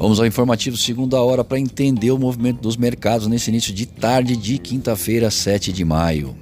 Vamos ao informativo segunda hora para entender o movimento dos mercados nesse início de tarde de quinta-feira, 7 de maio.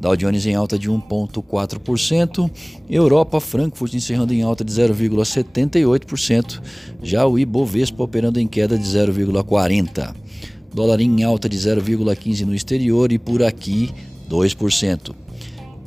Dow Jones em alta de 1,4%, Europa, Frankfurt encerrando em alta de 0,78%, já o Ibovespa operando em queda de 0,40%. Dólar em alta de 0,15% no exterior e por aqui 2%.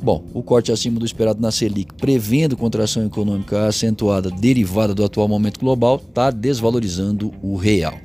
Bom, o corte acima do esperado na Selic, prevendo contração econômica acentuada derivada do atual momento global, está desvalorizando o real.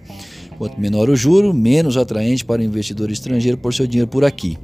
Quanto menor o juro, menos atraente para o investidor estrangeiro por seu dinheiro por aqui.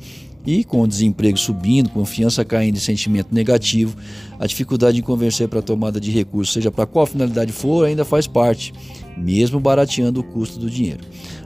E com o desemprego subindo, confiança caindo e sentimento negativo, a dificuldade em convencer para a tomada de recursos, seja para qual finalidade for, ainda faz parte, mesmo barateando o custo do dinheiro.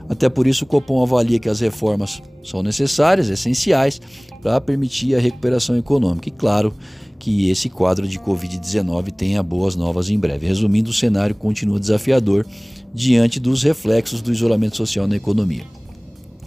Até por isso, o Copom avalia que as reformas são necessárias, essenciais, para permitir a recuperação econômica. E claro que esse quadro de Covid-19 tenha boas novas em breve. Resumindo, o cenário continua desafiador diante dos reflexos do isolamento social na economia.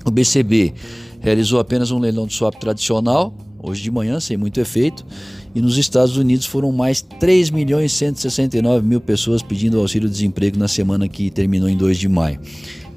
O BCB realizou apenas um leilão de swap tradicional, hoje de manhã, sem muito efeito, e nos Estados Unidos foram mais 3 milhões e 169 mil pessoas pedindo auxílio-desemprego na semana que terminou em 2 de maio.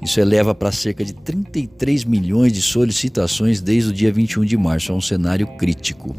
Isso eleva para cerca de 33 milhões de solicitações desde o dia 21 de março. É um cenário crítico.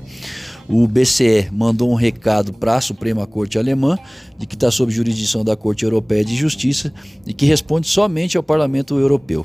O BCE mandou um recado para a Suprema Corte Alemã de que está sob jurisdição da Corte Europeia de Justiça e que responde somente ao Parlamento Europeu.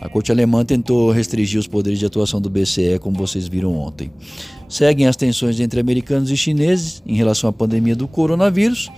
A Corte Alemã tentou restringir os poderes de atuação do BCE, como vocês viram ontem. Seguem as tensões entre americanos e chineses em relação à pandemia do coronavírus.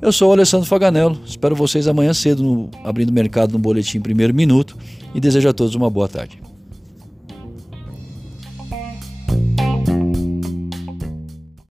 Eu sou o Alessandro Faganello, espero vocês amanhã cedo no Abrindo Mercado no Boletim Primeiro Minuto e desejo a todos uma boa tarde.